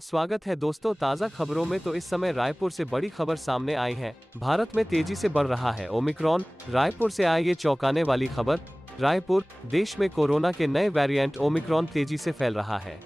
स्वागत है दोस्तों, ताज़ा खबरों में तो इस समय रायपुर से बड़ी खबर सामने आई है। भारत में तेज़ी से बढ़ रहा है ओमिक्रॉन। रायपुर से आई ये चौंकाने वाली खबर, रायपुर, देश में कोरोना के नए वेरिएंट ओमिक्रॉन तेज़ी से फैल रहा है।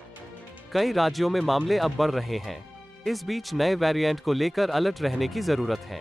कई राज्यों में मामले अब बढ़ रहे हैं। इस बीच नए वेरिएंट को लेकर अलर्ट रहने की ज़रूरत है।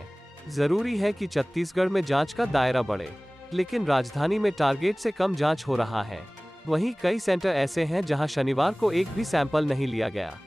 ज़रूरी है कि छत्तीसगढ़ में जाँच का दायरा बढ़े, लेकिन राजधानी में टारगेट से कम जाँच हो रहा है। वहीं कई सेंटर ऐसे हैं जहाँ शनिवार को एक भी सैंपल नहीं लिया गया।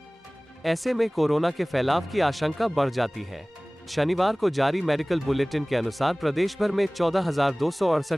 ऐसे में कोरोना के फैलाव की आशंका बढ़ जाती है। शनिवार को जारी मेडिकल बुलेटिन के अनुसार प्रदेश भर में चौदह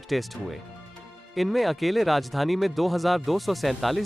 टेस्ट हुए। इनमें अकेले राजधानी में दो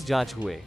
जाँच हुए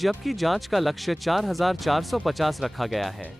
जबकि जाँच का लक्ष्य 4,450 रखा गया है।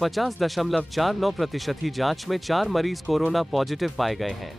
पचास दशमलव चार नौ प्रतिशत ही जाँच में चार मरीज़ कोरोना पॉजिटिव पाए गए हैं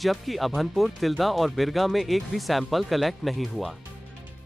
जबकि अभनपुर तिल्दा और बिरगा में एक भी सैंपल कलेक्ट नहीं हुआ।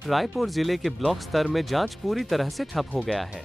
रायपुर ज़िले के ब्लॉक स्तर में जाँच पूरी तरह से ठप हो गया है।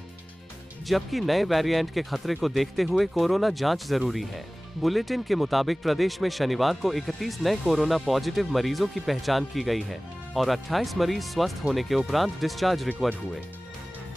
जबकि नए वेरिएंट के खतरे को देखते हुए कोरोना जाँच ज़रूरी है। बुलेटिन के मुताबिक प्रदेश में शनिवार को 31 नए कोरोना पॉजिटिव मरीजों की पहचान की गई है और 28 मरीज़ स्वस्थ होने के उपरांत डिस्चार्ज रिकवर हुए।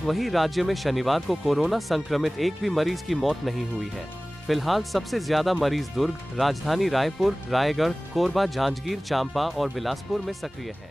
वहीं राज्य में शनिवार को कोरोना संक्रमित एक भी मरीज़ की मौत नहीं हुई है। फ़िलहाल सबसे ज़्यादा मरीज़ दुर्ग, राजधानी रायपुर, रायगढ़, कोरबा, जांजगीर, चांपा और बिलासपुर में सक्रिय है।